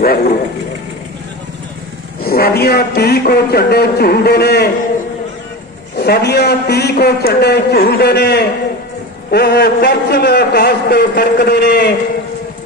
ਵਾਹਿਗੁਰੂ ਸਦੀਆਂ ਤੀ ਕੋ ਝੰਡੇ ਝੂਲਦੇ ਨੇ। ਸਦੀਆਂ ਤੀ ਕੋ ਝੰਡੇ ਝੂਲਦੇ ਨੇ। ਉਹ ਪਰਚਮ ਆਕਾਸ਼ ਤੇ ਸਰਕਦੇ ਨੇ।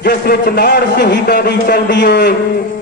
ਜਿਸ ਵਿੱਚ ਨਾੜ ਸ਼ਹੀਦਾਂ ਦੀ ਚੱਲਦੀ ਏ,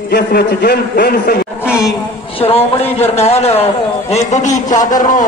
ਜਿਸ ਵਿੱਚ ਜਿਲ ਦਿਨ ਸਹੀ ਸੱਚੀ ਸ਼੍ਰੋਮਣੀ ਜਰਨੈਲ ਹਿੰਦ ਦੀ ਚਾਦਰ ਨੂੰ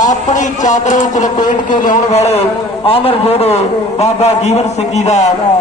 ਆਪਣੀ ਚਾਦਰ ਵਿੱਚ ਲਪੇਟ ਕੇ ਲਿਆਉਣ ਵਾਲੇ ਅਮਰ ਜੋੜੇ ਬਾਬਾ ਜੀਵਨ ਸਿੰਘ ਜੀ ਦਾ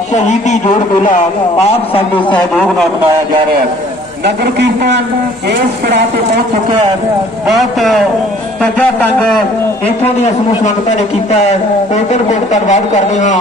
ਸ਼ਹੀਦੀ ਜੋੜ ਮੇਲਾ ਆਪ ਸਭ ਦੇ ਸਹਿਯੋਗ ਨਾਲ ਮਨਾਇਆ ਜਾ ਰਿਹਾ ਹੈ। ਨਗਰ ਕੀਰਤਨ ਇਸ ਪੜਾਅ ਤੇ ਪਹੁੰਚ ਚੁੱਕਿਆ ਹੈ। ਬਹੁਤ ਤੱਜਾ ਤੰਗ ਇਥੋਂ ਦੀਆਂ ਸਮੂਹ ਸੰਗਤਾਂ ਨੇ ਕੀਤਾ ਹੈ। ਕੋਟਰ ਕੋਟ ਧੰਨਵਾਦ ਕਰਦੇ ਹਾਂ।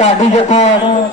ਢਾਡੀ ਜਥਾ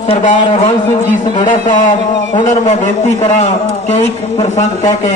ਸਰਦਾਰ ਹਰਵੰਸ ਸਿੰਘ ਜੀ ਸੰਘੇੜਾ ਸਾਹਿਬ, ਉਹਨਾਂ ਨੂੰ ਮੈਂ ਬੇਨਤੀ ਕਰਾਂ ਕਿ ਇੱਕ ਪ੍ਰਸੰਗ ਕਹਿ ਕੇ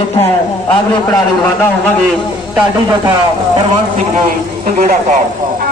ਇੱਥੋਂ ਅਗਲੇ ਪੜਾਅ ਲਈ ਰਵਾਨਾ ਹੋਵਾਂਗੇ। ਢਾਡੀ ਜਥਾ ਹਰਵੰਸ ਸਿੰਘ ਜੀ ਸੰਘੇੜਾ ਸਾਹਿਬ।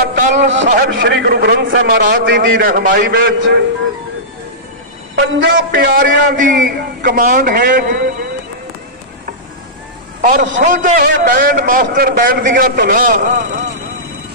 ਚੁੱਕ ਸਾਹਿਬ ਸ੍ਰੀ ਗੁਰੂ ਗ੍ਰੰਥ ਸਾਹਿਬ ਮਹਾਰਾਜ ਜੀ ਦੀ ਰਹਿਨਮਾਈ ਵਿੱਚ ਪੰਜਾਂ ਪਿਆਰਿਆਂ ਦੀ ਕਮਾਂਡ ਹੇਠ ਔਰ ਸੁਲਝੇ ਹੋਏ ਬੈਂਡ, ਮਾਸਟਰ ਬੈਂਡ ਦੀਆਂ ਧੁਨਾਂ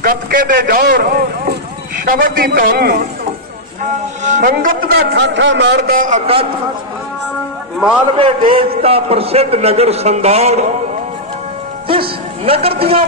ਗੱਤਕੇ ਦੇ ਜੋਰ ਸ਼ਬਦ ਦੀ ਧੁਨ, ਸੰਗਤ ਦਾ ਠਾਠਾ ਮਾਰਦਾ ਇਕੱਠ ਮਾਲਵੇ ਦੇਸ਼ ਦਾ ਪ੍ਰਸਿੱਧ ਨਗਰ ਸੰਦੌੜ, ਇਸ ਨਗਰ ਦੀਆਂ